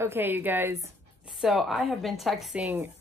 Okay, you guys. So I have been texting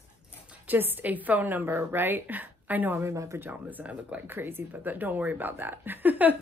just a phone number, right? I know I'm in my pajamas and I look like crazy, but that, don't worry about that.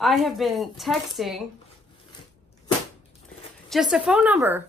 I have been texting just a phone number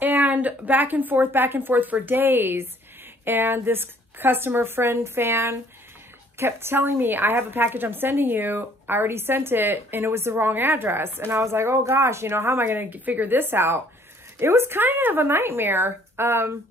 and back and forth, back and forth for days. And this customer friend fan kept telling me, I have a package I'm sending you. I already sent it and it was the wrong address. And I was like, oh gosh, you know, how am I going to figure this out? It was kind of a nightmare. Um,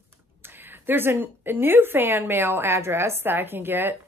there's a, a new fan mail address that I can get,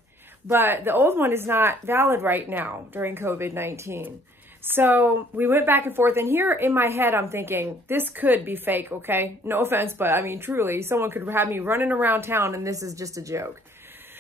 but the old one is not valid right now during COVID-19. So we went back and forth and here in my head, I'm thinking this could be fake. Okay. No offense, but I mean, truly someone could have me running around town and this is just a joke.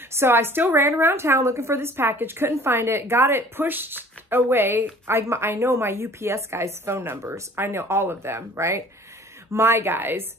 So I still ran around town looking for this package, couldn't find it, got it pushed away. I, I know my UPS guys' phone numbers. I know all of them, right? My guys.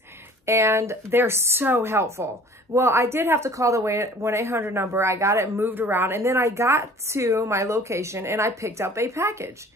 And they're so helpful. Well, I did have to call the 1-800 number. I got it moved around. And then I got to my location and I picked up a package.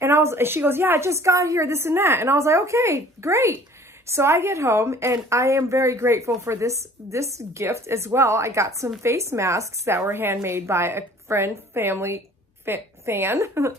And I was, she goes, yeah, I just got here, this and that. And I was like, okay, great. So I get home and I am very grateful for this, this gift as well. I got some face masks that were handmade by a friend, family fa fan,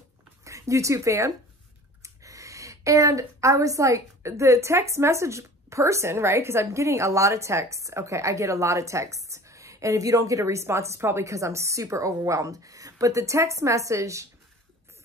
YouTube fan. And I was like, the text message person, right? Because I'm getting a lot of texts. Okay, I get a lot of texts. And if you don't get a response, it's probably because I'm super overwhelmed. But the text message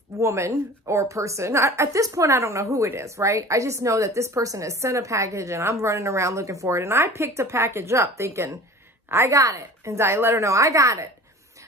woman or person. I, at this point, I don't know who it is, right? I just know that this person has sent a package and I'm running around looking for it. And I picked a package up thinking, I got it. And I let her know I got it.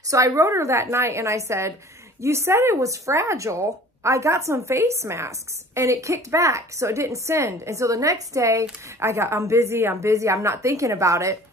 So I wrote her that night and I said, you said it was fragile. I got some face masks and it kicked back. So it didn't send. And so the next day I got, I'm busy. I'm busy. I'm not thinking about it.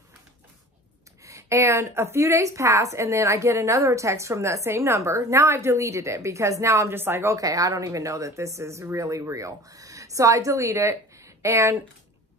And a few days pass and then I get another text from that same number. Now I've deleted it because now I'm just like, okay, I don't even know that this is really real. So I delete it and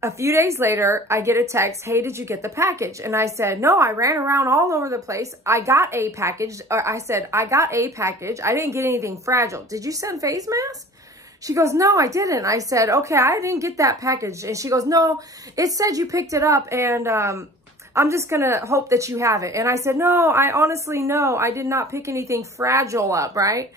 a few days later, I get a text, hey, did you get the package? And I said, no, I ran around all over the place. I got a package. I said, I got a package. I didn't get anything fragile. Did you send face mask? She goes, no, I didn't. I said, okay, I didn't get that package. And she goes, no, it said you picked it up and um, I'm just going to hope that you have it. And I said, no, I honestly know I did not pick anything fragile up, right?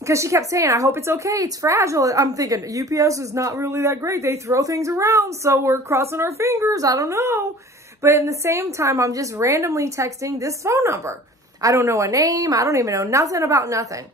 Because she kept saying, I hope it's okay. It's fragile. I'm thinking UPS is not really that great. They throw things around. So we're crossing our fingers. I don't know. But in the same time, I'm just randomly texting this phone number. I don't know a name. I don't even know nothing about nothing.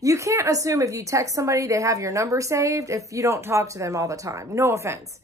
You can't assume if you text somebody, they have your number saved if you don't talk to them all the time. No offense.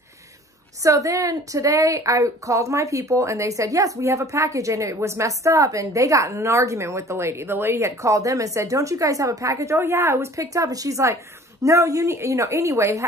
So then today I called my people and they said, yes, we have a package and it was messed up. And they got in an argument with the lady. The lady had called them and said, don't you guys have a package? Oh yeah, it was picked up. And she's like, no, you need, you know, anyway,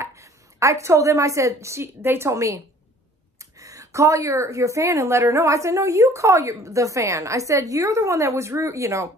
I told them, I said, she, they told me, call your, your fan and let her know. I said, no, you call your, the fan. I said, you're the one that was rude, you know,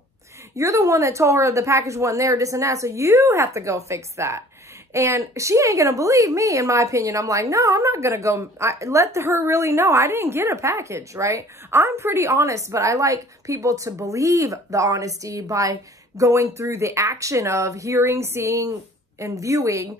you're the one that told her the package wasn't there, this and that. So you have to go fix that. And she ain't going to believe me, in my opinion. I'm like, no, I'm not going to go. I, let her really know I didn't get a package, right? I'm pretty honest, but I like people to believe the honesty by going through the action of hearing, seeing, and viewing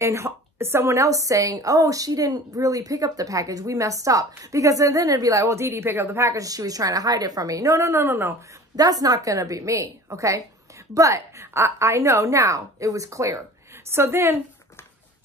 and someone else saying, oh, she didn't really pick up the package. We messed up. Because then it'd be like, well, Dede picked up the package. She was trying to hide it from me. No, no, no, no, no. That's not going to be me, okay? But I, I know now it was clear. So then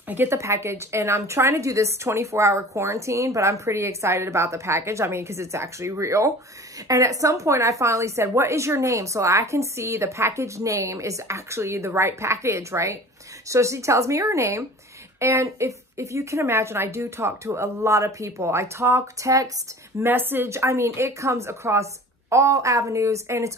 I get the package and I'm trying to do this 24 hour quarantine, but I'm pretty excited about the package. I mean, because it's actually real. And at some point I finally said, what is your name? So I can see the package name is actually the right package, right? So she tells me her name. And if, if you can imagine, I do talk to a lot of people. I talk, text, message. I mean, it comes across all avenues and it's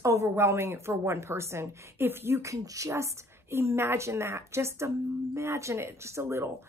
overwhelming for one person. If you can just Imagine that. Just imagine it just a little.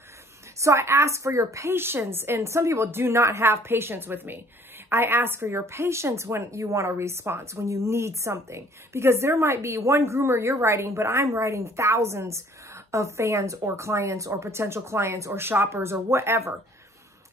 So I ask for your patience, and some people do not have patience with me. I ask for your patience when you want a response, when you need something, because there might be one groomer you're writing, but I'm writing thousands of fans or clients or potential clients or shoppers or whatever.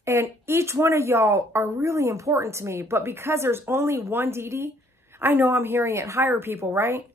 And each one of y'all are really important to me, but because there's only one Dee, I know I'm hearing it hire people, right?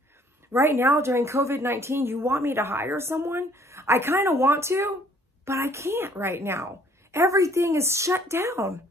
Right now during COVID-19, you want me to hire someone? I kind of want to, but I can't right now. Everything is shut down.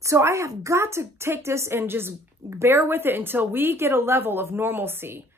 So I have got to take this and just bear with it until we get a level of normalcy.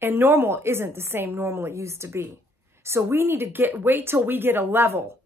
And normal isn't the same normal it used to be. So we need to get wait till we get a level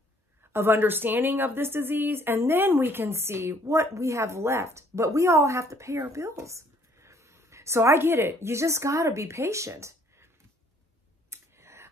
of understanding of this disease, and then we can see what we have left. But we all have to pay our bills. So I get it. You just got to be patient.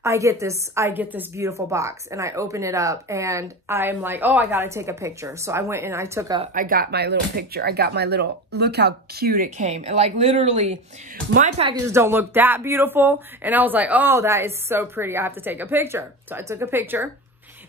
I get this, I get this beautiful box and I open it up and I'm like, oh, I got to take a picture. So I went and I took a, I got my little picture. I got my little, look how cute it came. And like literally my packages don't look that beautiful. And I was like, oh, that is so pretty. I have to take a picture. So I took a picture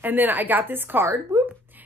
and then I got this card, whoop,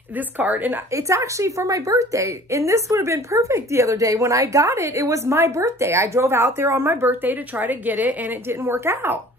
this card and it's actually for my birthday. And this would have been perfect the other day. When I got it, it was my birthday. I drove out there on my birthday to try to get it and it didn't work out.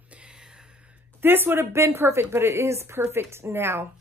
This would have been perfect, but it is perfect now.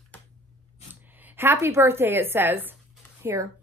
Happy birthday, it says here,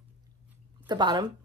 the bottom.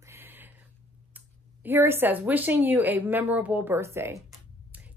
Here it says, wishing you a memorable birthday.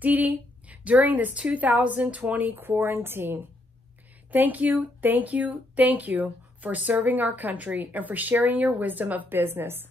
Dede, during this 2020 quarantine, thank you, thank you, thank you for serving our country and for sharing your wisdom of business.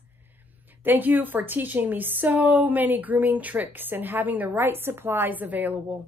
Thank you for teaching me so many grooming tricks and having the right supplies available.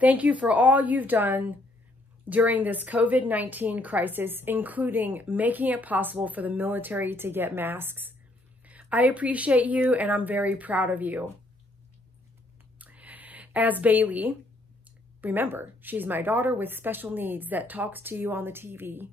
Thank you for all you've done during this COVID-19 crisis, including making it possible for the military to get masks. I appreciate you and I'm very proud of you. As Bailey, remember, she's my daughter with special needs that talks to you on the TV.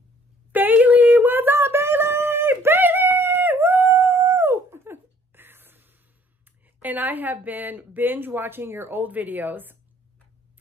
Bailey, what's up, Bailey? Bailey, woo! and I have been binge watching your old videos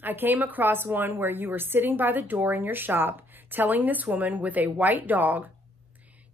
I came across one where you were sitting by the door in your shop telling this woman with a white dog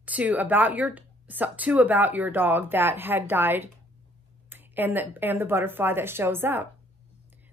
to about your to about your dog that had died and the and the butterfly that shows up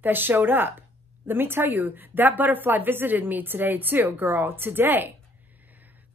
that showed up let me tell you that butterfly visited me today too girl today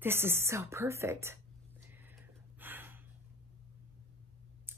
this is so perfect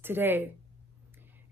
today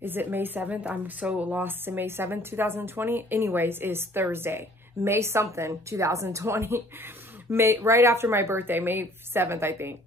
is it May 7th? I'm so lost to May 7th, 2020. Anyways, is Thursday, May something, 2020. May, right after my birthday, May 7th, I think.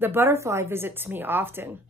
The butterfly visits me often,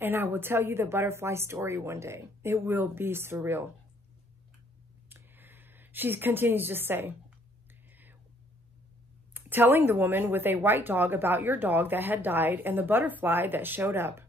and I will tell you the butterfly story one day. It will be surreal. She continues to say, telling the woman with a white dog about your dog that had died and the butterfly that showed up.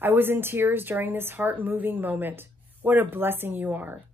I was in tears during this heart-moving moment. What a blessing you are.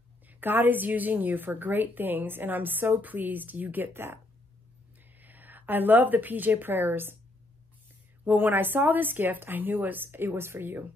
God is using you for great things, and I'm so pleased you get that. I love the PJ prayers. Well, when I saw this gift, I knew it was, it was for you.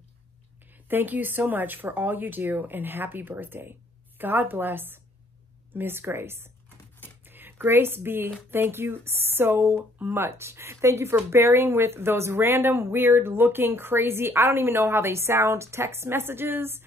Thank you so much for all you do, and happy birthday. God bless, Miss Grace. Grace B, thank you so much. Thank you for bearing with those random, weird looking, crazy, I don't even know how they sound, text messages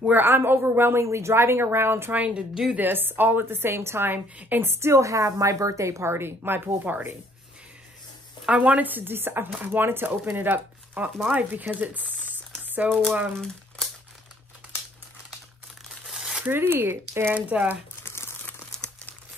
where I'm overwhelmingly driving around trying to do this all at the same time and still have my birthday party, my pool party. I wanted to decide, I wanted to open it up live because it's so um, pretty and uh,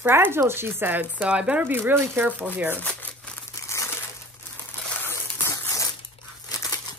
fragile, she said, so I better be really careful here.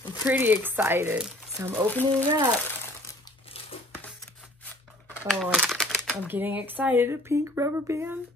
I'm pretty excited. So I'm opening it up. Oh, I'm getting excited. A pink rubber band.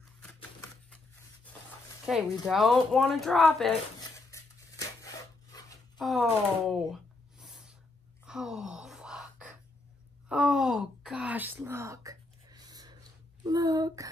Okay, we don't want to drop it. Oh. Oh, look. Oh, gosh, look. Look.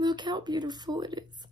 Look how beautiful it is.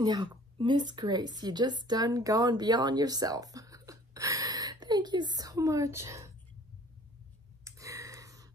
Now, Miss Grace, you just done gone beyond yourself. Thank you so much.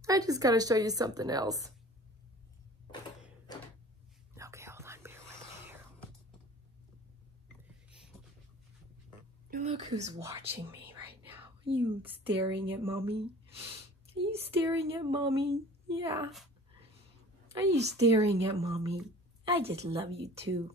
I just got to show you something else. Okay, hold on. Bear with me here. Look who's watching me right now. Are you staring at mommy? Are you staring at mommy? Yeah. Are you staring at mommy? I just love you too.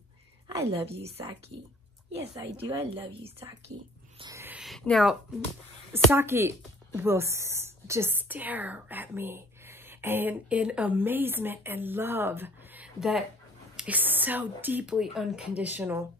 I love you, Saki. Yes, I do. I love you, Saki. Now, Saki will just stare at me and in amazement and love that is so deeply unconditional.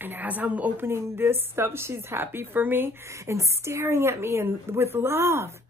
And as I'm opening this stuff, she's happy for me and staring at me and with love.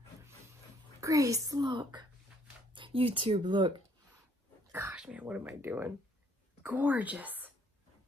Grace, look. YouTube, look. Gosh, man, what am I doing? Gorgeous.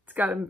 It's got a,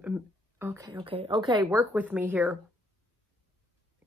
okay, okay, okay, work with me here.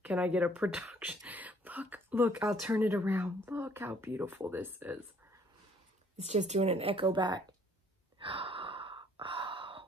Can I get a production? Look, look, I'll turn it around. Look how beautiful this is. It's just doing an echo back. Oh,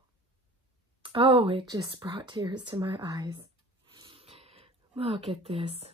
oh it just brought tears to my eyes. Look at this.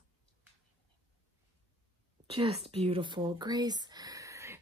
Just beautiful. Grace,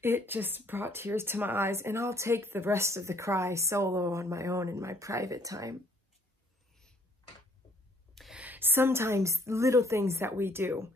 it just brought tears to my eyes. And I'll take the rest of the cry solo on my own in my private time. Sometimes little things that we do,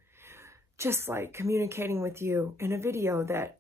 just like communicating with you in a video that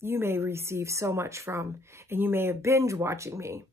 you may receive so much from, and you may have binge watching me.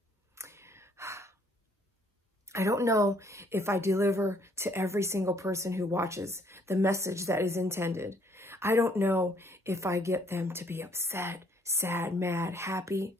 I don't know if I deliver to every single person who watches the message that is intended. I don't know if I get them to be upset, sad, mad, happy.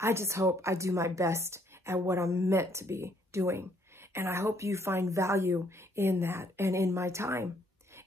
I just hope I do my best at what I'm meant to be doing. And I hope you find value in that and in my time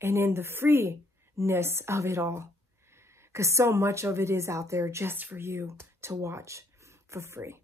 and in the freeness of it all because so much of it is out there just for you to watch for free.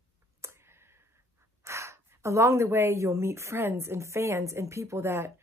Along the way, you'll meet friends and fans and people that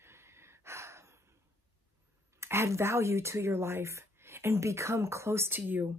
add value to your life and become close to you.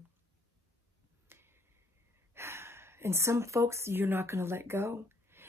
And some folks you're not going to let go.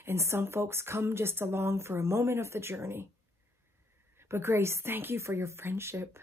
And some folks come just along for a moment of the journey. But Grace, thank you for your friendship.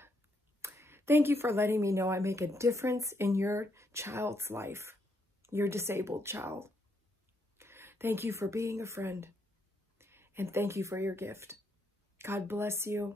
Thank you for letting me know I make a difference in your child's life, your disabled child. Thank you for being a friend. And thank you for your gift. God bless you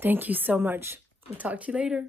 Thank you so much. We'll talk to you later.